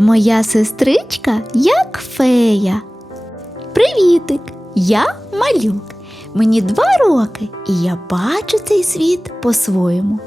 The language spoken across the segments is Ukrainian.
Моя сестричка як фея. Привітик! Я малюк. Мені два роки, і я бачу цей світ по-своєму.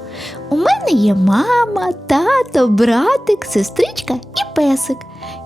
У мене є мама, тато, братик, сестричка і песик.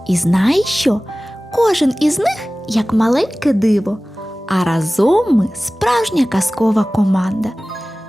І знаєш що? Кожен із них як маленьке диво, а разом ми справжня казкова команда.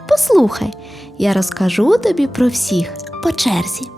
Послухай, я розкажу тобі про всіх по черзі.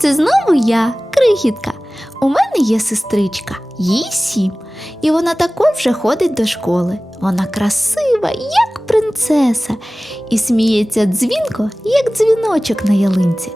Це знову я, крихітка. У мене є сестричка, їй сім, і вона також вже ходить до школи. Вона красива, як принцеса, і сміється дзвінко, як дзвіночок на ялинці.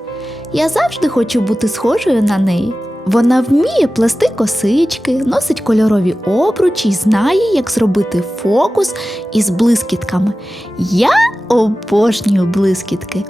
Я завжди хочу бути схожою на неї. Вона вміє плести косички, носить кольорові обручі і знає, як зробити фокус із блискітками. Я обожнюю блискітки.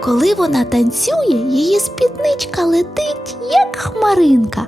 Коли вона танцює, її спідничка летить, як хмаринка.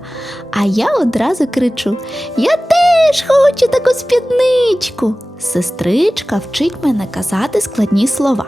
А я одразу кричу: Я теж хочу таку спідничку. Сестричка вчить мене казати складні слова.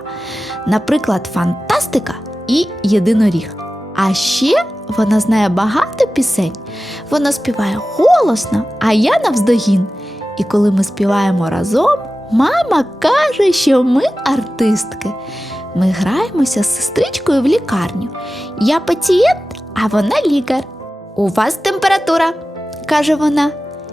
Наприклад, фантастика і єдиноріг. А ще вона знає багато пісень. Вона співає голосно, а я навздогін. І коли ми співаємо разом, мама каже, що ми артистки. Ми граємося з сестричкою в лікарню. Я пацієнт, а вона лікар. У вас температура, каже вона.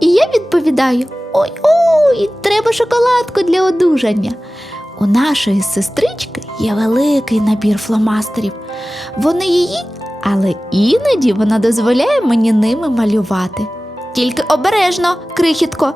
І я відповідаю: Ой, ой, треба шоколадку для одужання. У нашої сестрички є великий набір фломастерів. Вони її, але іноді вона дозволяє мені ними малювати. Тільки обережно, крихітко,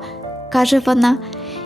каже вона.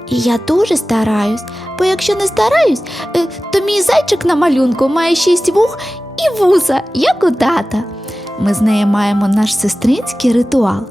І я дуже стараюсь, бо якщо не стараюсь, е, то мій зайчик на малюнку має шість вух і вуса, як у тата. Ми з нею маємо наш сестринський ритуал.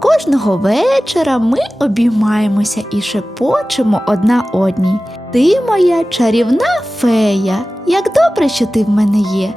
Кожного вечора ми обіймаємося і шепочемо одна одній. Ти моя чарівна фея, як добре, що ти в мене є.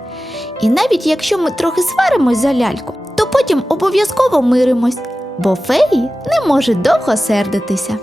І навіть якщо ми трохи сваримось за ляльку, то потім обов'язково миримось, бо феї не можуть довго сердитися.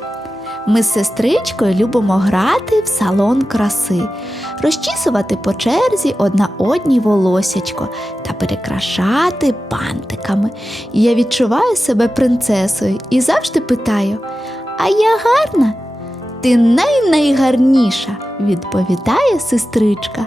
Ми з сестричкою любимо грати в салон краси, розчісувати по черзі одна одній волосячко та перекрашати бантиками. Я відчуваю себе принцесою і завжди питаю: А я гарна? Ти най-найгарніша, відповідає сестричка.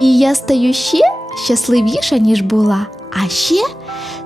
І я стаю ще щасливіша, ніж була. А ще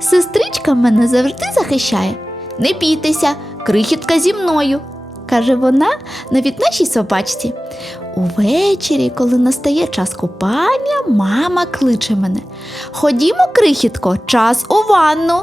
сестричка мене завжди захищає. Не бійтеся, крихітка зі мною, каже вона навіть нашій собачці. Увечері, коли настає час купання, мама кличе мене. Ходімо, крихітко, час у ванну.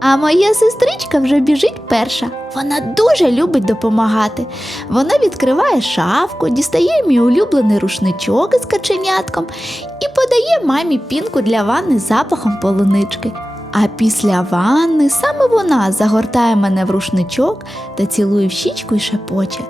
А моя сестричка вже біжить перша. Вона дуже любить допомагати. Вона відкриває шафку, дістає мій улюблений рушничок із каченятком і подає мамі пінку для ванни запахом полунички. А після ванни саме вона загортає мене в рушничок та цілує в щічку і шепоче.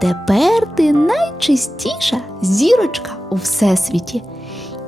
Тепер ти найчистіша зірочка у всесвіті.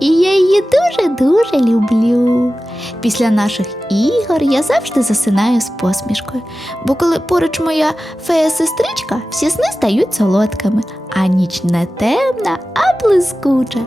І я її дуже-дуже люблю. Після наших ігор я завжди засинаю з посмішкою, бо коли поруч моя фея-сестричка, всі сни стають солодкими, а ніч не темна, а блискуча,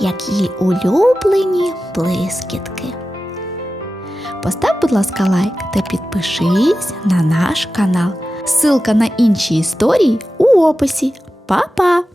як її улюблені блискітки. Постав, будь ласка, лайк та підпишись на наш канал. Ссылка на інші історії у описі. Па-па!